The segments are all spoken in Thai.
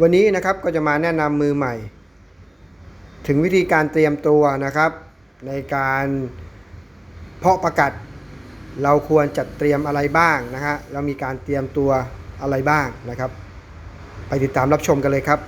วันนี้นะครับก็จะมาแนะนำมือใหม่ ถึงวิธีการเตรียมตัวนะครับ ในการเพาะประกัด เราควรจัดเตรียมอะไรบ้างนะฮะเรามีการเตรียมตัวอะไรบ้างนะครับ ไปติดตามรับชมกันเลยครับ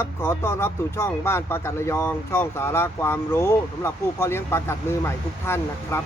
ครับ ขอต้อนรับสู่ช่องบ้านปลากัดระยอง ช่องสาระความรู้สำหรับผู้เพาะเลี้ยงปลากัดมือใหม่ทุกท่านนะครับ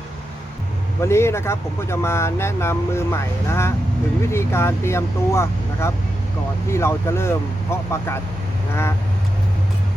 วันนี้นะครับผมก็จะมาแนะนำมือใหม่นะฮะถึงวิธีการเตรียมตัวนะครับ ก่อนที่เราจะเริ่มเพาะปลากัดนะฮะ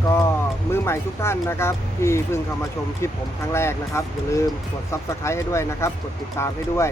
ก็มือใหม่ทุกท่านนะครับ ที่เพิ่งเข้ามาชมคลิปผมครั้งแรกนะครับอย่าลืมกด subscribe ให้ด้วยนะครับ กดติดตามให้ด้วย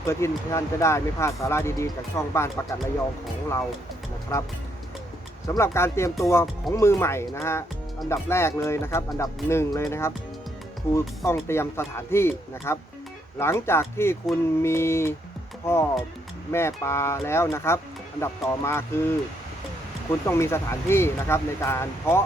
เพื่อที่ท่านจะได้ไม่พลาดสาระดีๆจากช่องบ้านปลากัดระยองของเรานะครับ สำหรับการเตรียมตัวของมือใหม่นะฮะอันดับแรกเลยนะครับ อันดับหนึ่งเลยนะครับครูต้องเตรียมสถานที่นะครับ หลังจากที่คุณมีพ่อแม่ปลาแล้วนะครับ อันดับต่อมาคือ คุณต้องมีสถานที่นะครับในการเพาะ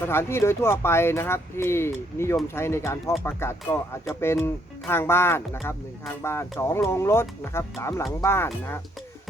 สถานที่โดยทั่วไปนะครับที่นิยมใช้ในการเพาะประกาศก็อาจจะเป็นข้างบ้านนะครับหนึ่งข้างบ้านสองโรงรถนะครับสามหลังบ้านนะฮะ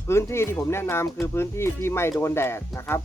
พื้นที่ที่ผมแนะนำคือพื้นที่ที่ไม่โดนแดดนะครับ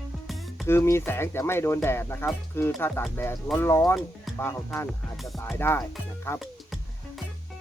คือมีแสงแต่ไม่โดนแดดนะครับ คือถ้าตากแดดร้อนๆปลาของท่านอาจจะตายได้นะครับ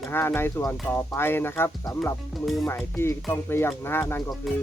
นะฮะในส่วนต่อไปนะครับสำหรับมือใหม่ที่ต้องเตรียมนะฮะนั่นก็คือ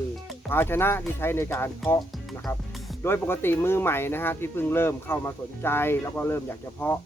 ภาชนะที่ใช้ในการเพาะนะครับ โดยปกติมือใหม่นะฮะที่เพิ่งเริ่มเข้ามาสนใจ แล้วก็เริ่มอยากจะเพาะ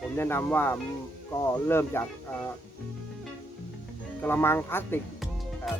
ผมแนะนำว่าก็เริ่มจากกระมังพลาสติก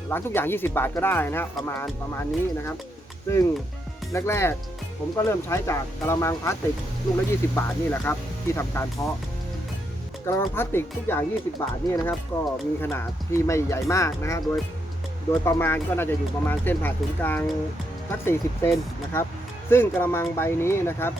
ร้านทุกอย่าง 20 บาทก็ได้นะครับประมาณประมาณนี้นะครับ ซึ่ง แรกๆ ผมก็เริ่มใช้จากกระมังพลาสติกลูกละ 20 บาทนี่แหละครับ ที่ทำการเพาะกระมังพลาสติกทุกอย่าง 20 บาทนี่นะครับ ก็มีขนาดที่ไม่ใหญ่มากนะฮะโดยโดยประมาณก็น่าจะอยู่ประมาณเส้นผ่าศูนย์กลางสัก 40 เซนนะครับ ซึ่งกระมังใบนี้นะครับ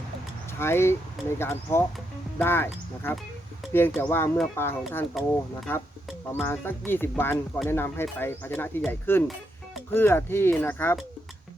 ใช้ในการเพาะได้นะครับ เพียงแต่ว่าเมื่อปลาของท่านโตนะครับ ประมาณสัก 20 วันก็แนะนำให้ไปภาชนะที่ใหญ่ขึ้น เพื่อที่นะครับ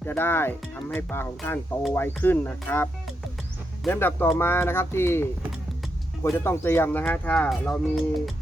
จะได้ทำให้ปลาของท่านโตไวขึ้นนะครับเลำดับต่อมานะครับที่ควรจะต้องเตรียมนะฮะถ้าเรามี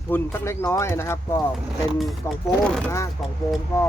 ทุนสักเล็กน้อยนะครับ ก็เป็นกล่องโฟมนะฮะกล่องโฟมก็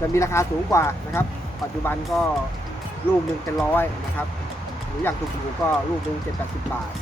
จะมีราคาสูงกว่านะครับ ปัจจุบันก็ลูกหนึ่งเป็นร้อยนะครับ หรืออย่างถูกๆก็ลูกหนึ่งเจ็ดแปดสิบบาท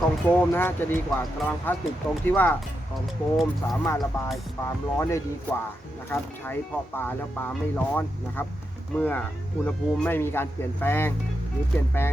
กล่องโฟมนะฮะจะดีกว่ากระมังพลาสติกตรงที่ว่ากล่องโฟมสามารถระบายความร้อนได้ดีกว่านะครับ ใช้เพาะปลาแล้วปลาไม่ร้อนนะครับ เมื่ออุณหภูมิไม่มีการเปลี่ยนแปลง หรือเปลี่ยนแปลง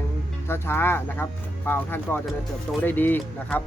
ช้าๆนะครับปลาท่านก็จะเติบโตได้ดีนะครับ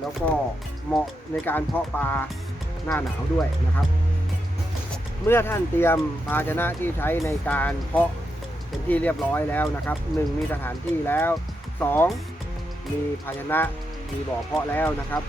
แล้วก็เหมาะในการเพาะปลาหน้าหนาวด้วยนะครับ เมื่อท่านเตรียมภาชนะที่ใช้ในการเพาะเป็นที่เรียบร้อยแล้วนะครับหนึ่งมีสถานที่แล้วสองมีภาชนะมีบ่อเพาะแล้วนะครับ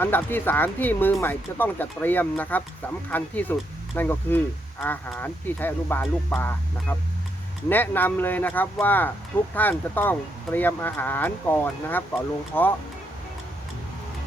อันดับที่ 3 ที่มือใหม่จะต้องจัดเตรียมนะครับสำคัญที่สุดนั่นก็คือ อาหารที่ใช้อนุบาลลูกปลานะครับ แนะนำเลยนะครับว่าทุกท่านจะต้องเตรียมอาหารก่อนนะครับก่อนลงเพาะ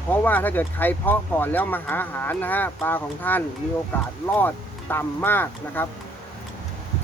เพราะว่าถ้าเกิดใครเพาะก่อนแล้วมาหาอาหารนะฮะปลาของท่านมีโอกาสรอดต่ำมากนะครับ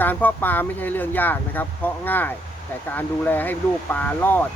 การเพาะปลาไม่ใช่เรื่องยากนะครับ เพาะง่าย แต่การดูแลให้ลูกปลารอด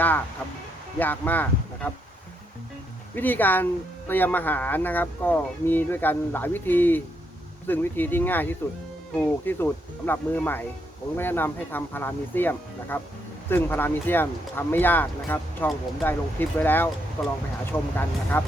ยากครับยากมากนะครับ วิธีการเตรียมอาหารนะครับ ก็มีด้วยกันหลายวิธี ซึ่งวิธีที่ง่ายที่สุดถูกที่สุดสำหรับมือใหม่ ผมก็แนะนำให้ทำพารามีเซียมนะครับ ซึ่งพารามีเซียมทำไม่ยากนะครับ ช่องผมได้ลงคลิปไว้แล้ว ก็ลองไปหาชมกันนะครับ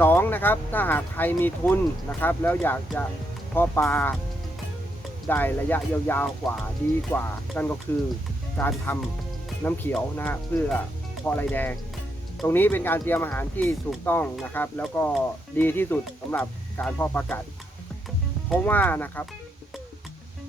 สองนะครับถ้าหากใครมีทุนนะครับ แล้วอยากจะเพาะปลาได้ระยะยาวๆกว่าดีกว่า นั่นก็คือการทำน้ำเขียวนะฮะเพื่อเพาะไรแดง ตรงนี้เป็นการเตรียมอาหารที่ถูกต้องนะครับ แล้วก็ดีที่สุดสำหรับการเพาะปลากัด ราะว่านะครับ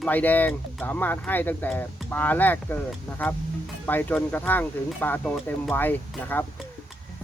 ไรแดงสามารถให้ตั้งแต่ปลาแรกเกิดนะครับ ไปจนกระทั่งถึงปลาโตเต็มวัยนะครับ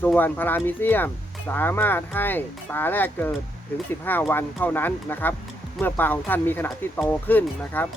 ส่วนพารามิเซียมสามารถให้ปลาแรกเกิดถึง 15 วันเท่านั้นนะครับ เมื่อปลาของท่านมีขนาดที่โตขึ้นนะครับ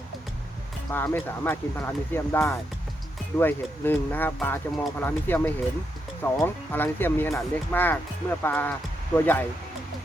ปลาไม่สามารถกินพารามิเซียมได้ ด้วยเหตุหนึ่งนะครับปลาจะมองพารามิเซียมไม่เห็น 2. พารามิเซียมมีขนาดเล็กมาก เมื่อปลาตัวใหญ่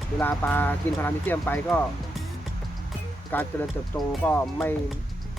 เวลาปลากินพารามิเซียมไปก็ การเจริญเติบโตก็ไม่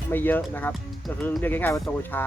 ไม่เยอะนะครับ ก็คือเรียกง่ายๆว่าโตช้า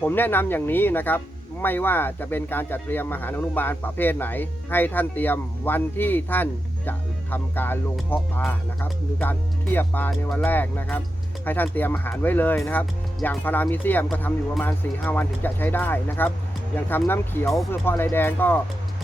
ผมแนะนำอย่างนี้นะครับ ไม่ว่าจะเป็นการจัดเตรียมอาหารอนุบาลประเภทไหน ให้ท่านเตรียมวันที่ท่านจะทำการลงเพาะปลานะครับหรือการเทียบปลาในวันแรกนะครับ ให้ท่านเตรียมอาหารไว้เลยนะครับ อย่างพารามิเซียมก็ทำอยู่ประมาณ 4-5 วันถึงจะใช้ได้นะครับ อย่างทำน้ำเขียวเพื่อเพาะไรแดงก็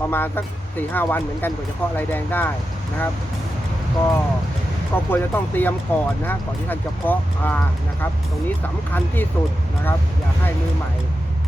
ประมาณสัก4-5 วันเหมือนกันกว่าจะเพาะไรแดงได้นะครับ ก็ ก็ควรจะต้องเตรียมก่อนนะก่อนที่ท่านจะเพาะปลานะครับ ตรงนี้สำคัญที่สุดนะครับ อย่าให้มือใหม่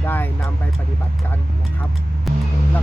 ได้นำไปปฏิบัติกันนะครับ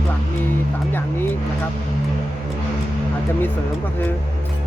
หลักๆมี 3 อย่างนี้นะครับ อาจจะมีเสริมก็คือ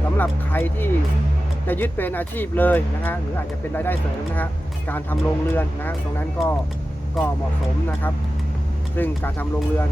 สำหรับใครที่จะยึดเป็นอาชีพเลยนะฮะหรืออาจจะเป็นรายได้เสริมนะฮะการทำโรงเรือนนะฮะตรงนั้นก็ก็เหมาะสมนะครับ ซึ่งการทำโรงเรือน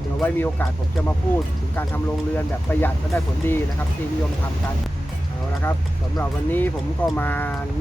เดี๋ยวไว้มีโอกาสผมจะมาพูด ถึงการทำโรงเรือนแบบประหยัดและได้ผลดีนะครับที่นิยมทำกัน เอาละครับสำหรับวันนี้ผมก็มา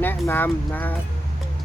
แนะนำนะฮะ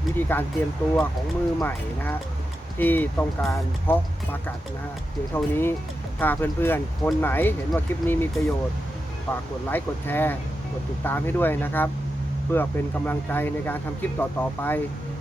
วิธีการเตรียมตัวของมือใหม่นะฮะที่ต้องการเพาะปลากัดนะฮะเพียงเท่านี้ถ้าเพื่อนๆ คนไหนเห็นว่าคลิปนี้มีประโยชน์ ฝากกดไลค์กดแชร์ กดติดตามให้ด้วยนะครับ เพื่อเป็นกำลังใจในการทำคลิปต่อๆไป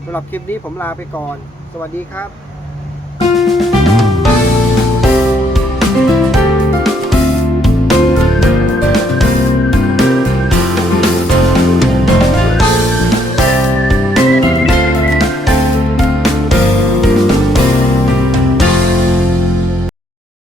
สำหรับคลิปนี้ผมลาไปก่อน สวัสดีครับ